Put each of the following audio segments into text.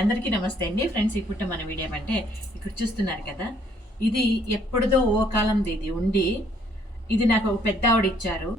అందరికీ నమస్తే అండి. ఫ్రెండ్స్ ఇప్పుడు మన వీడియో అంటే ఇక్కడ చూస్తున్నారు కదా. ఇది ఎప్పుడుదో ఓ కాలంది ఇది ఉండి ఇది నాకు ఒక పెద్ద ఆవిడ ఇచ్చారు.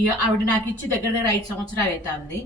ఈ ఆవిడ నాకు ఇచ్చి దగ్గర దగ్గర ఐదు సంవత్సరాలు అవుతుంది.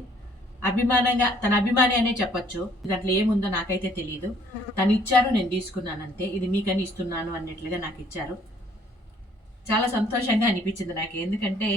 అభిమానంగా తన అభిమాని అనే చెప్పొచ్చు. దాంట్లో ఏముందో నాకైతే తెలియదు తను ఇచ్చారు నేను తీసుకున్నాను అంతే. ఇది మీకని ఇస్తున్నాను అన్నట్లుగా నాకు ఇచ్చారు. చాలా సంతోషంగా అనిపించింది నాకు. ఎందుకంటే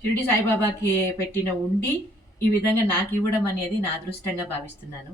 షిరిడి సాయిబాబాకి పెట్టిన ఉండి ఈ విధంగా నాకు ఇవ్వడం అనేది నా అదృష్టంగా భావిస్తున్నాను.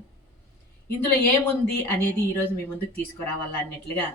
ఇందులో ఏముంది అనేది ఈరోజు మీ ముందుకు తీసుకురావాలా అన్నట్లుగా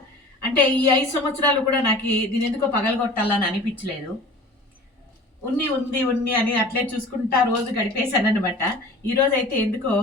అంటే ఈ ఐదు సంవత్సరాలు కూడా నాకు దీని ఎందుకో పగలగొట్టాలని అనిపించలేదు. ఉన్ని ఉంది ఉన్ని అని అట్లే చూసుకుంటా రోజు గడిపేశాను అనమాట ఈ అయితే ఎందుకో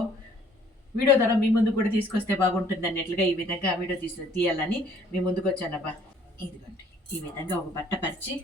వీడియో ద్వారా మీ ముందు కూడా తీసుకొస్తే బాగుంటుంది అన్నట్లుగా ఈ విధంగా వీడియో తీసు తీయాలని మీ ముందుకు వచ్చానబ్బా. ఇదిగోండి ఈ విధంగా ఒక బట్ట పరిచి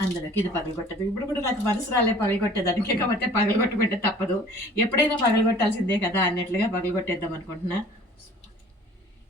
అందులోకి ఇది పగలగొట్టదు. ఇప్పుడు కూడా నాకు మనసు రాలే పగలగొట్టేదానికి. కాబట్టి పగలగొట్టుకుంటే తప్పదు. ఎప్పుడైనా పగలగొట్టాల్సిందే కదా అన్నట్లుగా పగలగొట్టేద్దాం అనుకుంటున్నా.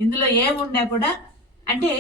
ఇందులో ఏముండా కూడా అంటే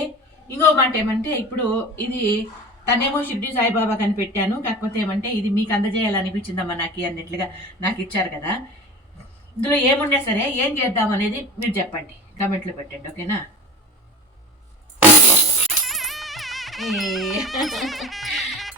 ఇంకో మాట ఏమంటే ఇప్పుడు ఇది తనేమో షిర్డి సాయిబాబా కనిపెట్టాను. కాకపోతే ఏమంటే ఇది మీకు అందజేయాలనిపించిందమ్మా నాకు అన్నట్లుగా నాకు ఇచ్చారు కదా. ఇందులో ఏమున్నా సరే ఏం చేద్దాం అనేది మీరు చెప్పండి. కమెంట్లో పెట్టండి ఓకేనా? ఏ,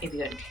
ఇదిగండి.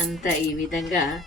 అంతా ఈ విధంగా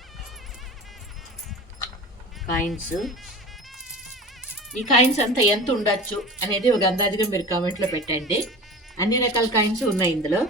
కాయిన్స్. ఈ కాయిన్స్ అంతా ఎంత ఉండొచ్చు అనేది ఒక అందాజుగా మీరు కామెంట్లో పెట్టండి. అన్ని రకాల కాయిన్స్ ఉన్నాయి ఇందులో.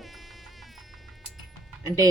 అంటే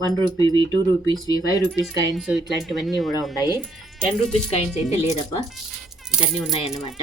వన్ రూపీవి టూ రూపీస్వి ఫైవ్ రూపీస్ కాయిన్స్ ఇట్లాంటివన్నీ కూడా ఉన్నాయి. టెన్ రూపీస్ కాయిన్స్ అయితే లేదప్పా ఇవన్నీ ఉన్నాయన్నమాట.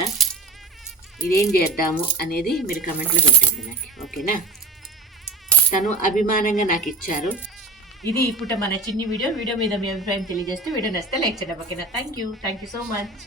ఇదేం చేద్దాము అనేది మీరు కమెంట్లో పెట్టండి నాకు ఓకేనా? తను అభిమానంగా నాకు ఇచ్చారు. ఇది ఇప్పుడు మన చిన్ని వీడియో. వీడియో మీద మీ అభిప్రాయం తెలియజేస్తే వీడియో నచ్చితే లైక్ చేయండి ఓకేనా? Thank you thank you so much